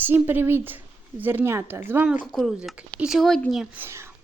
Всім привіт, зернята! З вами Кукурузик. І сьогодні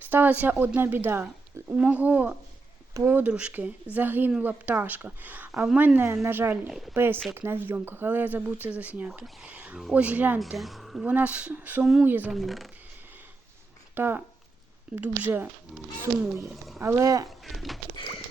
сталася одна біда. У мого подружки загинула пташка, а в мене, на жаль, песик на зйомках, але я забув це засняти. Ось гляньте, вона сумує за ним. Та дуже сумує. Але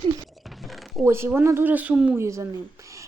ось і вона дуже сумує за ним.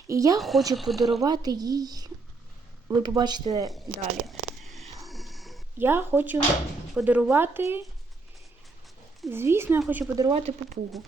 І я хочу подарувати їй ви побачите далі. Я хочу подарувати. Звісно, я хочу подарувати попугу.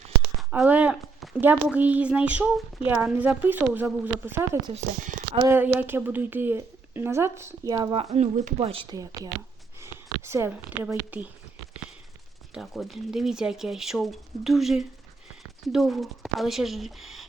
Але я поки її знайшов, я не записував, забув записати це все. Але як я буду йти назад, я вам. Ну, ви побачите, як я. Все, треба йти. Так, от, дивіться, як я йшов дуже довго. Але ще ж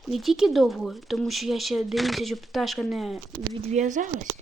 не тільки довго, тому що я ще дивлюся, щоб пташка не відв'язалась.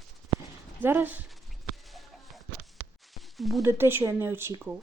Зараз буде те, що я не очікував.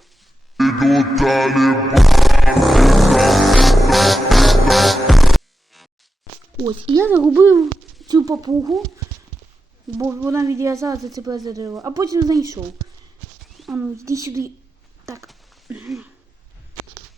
Ось, і я загубив цю папугу, бо вона відв'язала зацепила за дерево, а потім знайшов. А ну, йди сюди. Так.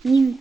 Він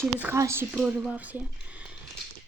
через хащі проривався.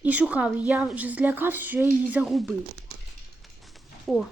І шукав. Я вже злякався, що я її загубив. О,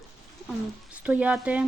ану, стояти.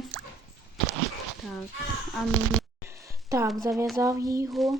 Так, ану. Так, зав'язав його.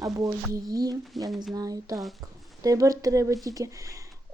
Або її, я не знаю. Так. Тепер треба тільки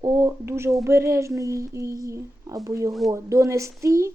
о, дуже обережно її або його донести.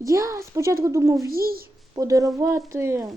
Я спочатку думав їй подарувати,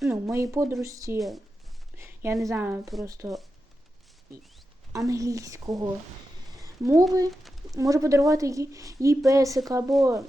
ну, моїй подружці, я не знаю, просто англійського мови. Може подарувати їй, песика або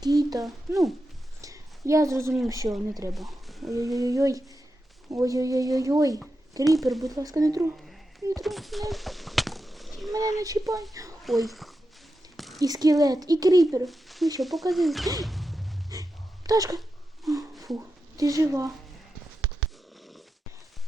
кіта. Ну, я зрозумів, що не треба. Ой-ой-ой. Ой-ой-ой-ой-ой. Кріпер, будь ласка, не тру. Не тру. Не. Мене не чіпай. Ой. І скелет, і кріпер. Ну що, покажи. Пташка. Фу, ти жива.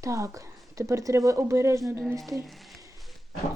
Так, тепер треба обережно донести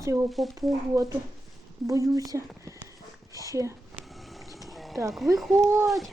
цього попугу, а то боюся ще. Так, виходь.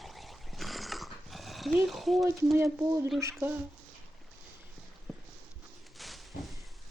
Виходь, моя подружка.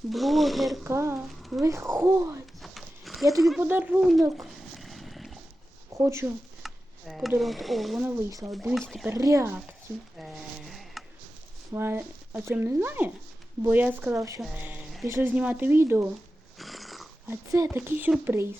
Блогерка, виходь. Я тобі подарунок. Хочу подарувати. О, вона вийшла. Дивіться тепер реакцію. Вона о цьому не знає, бо я сказав, що пішли знімати відео. А це такий сюрприз.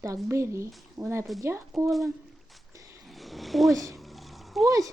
Так, бери. Вона подякувала. Ось. Ось.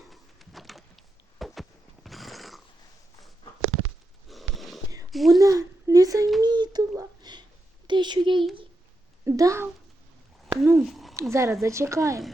Вона не замітила те, що я їй дав. Ну, зараз зачекаємо.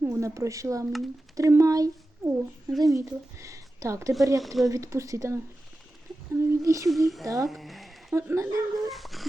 Вона пройшла мені. Тримай. О, замітила. Так, тепер як тебе відпустити? Ну, ну іди сюди. Так. Ну, на-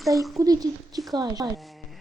Та куди ти тікаєш?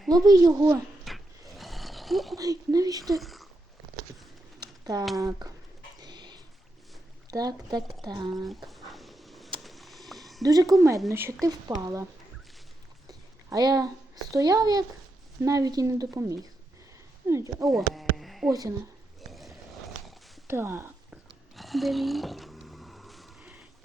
Лови його. Ну, Ой, навіщо? Так. Так, так, так. Дуже кумедно, що ти впала. А я стояв як навіть і не допоміг. Ну. О, ось вона. Так. Бери.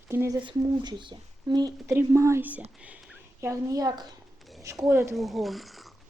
Тільки не засмучуйся. Не тримайся. Як не як шкода твого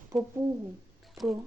попугу про.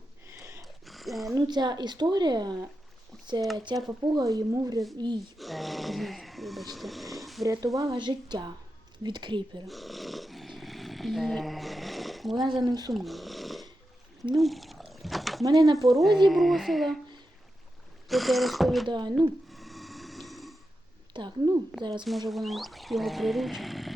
Е, Ну, ця історія, це ця попуга йому вря... їй, їй, вибачте, врятувала життя від кріпера. І вона за ним сумує. Ну, мене на порозі бросила, як я розповідаю. Ну, так, ну, зараз може вона його приручить.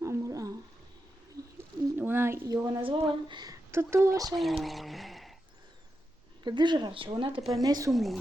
А, може, а. Вона його назвала Тотоша. Я дуже рад, що вона тепер не сумує.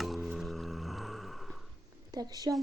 Так що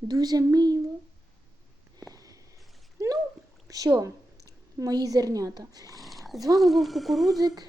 дуже мило. Ну, що, мої зернята. З вами був Кукурудзик.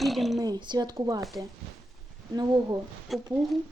Підемо ми святкувати нового попугу.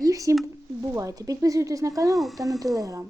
І всім бувайте. Підписуйтесь на канал та на телеграм.